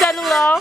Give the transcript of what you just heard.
在路上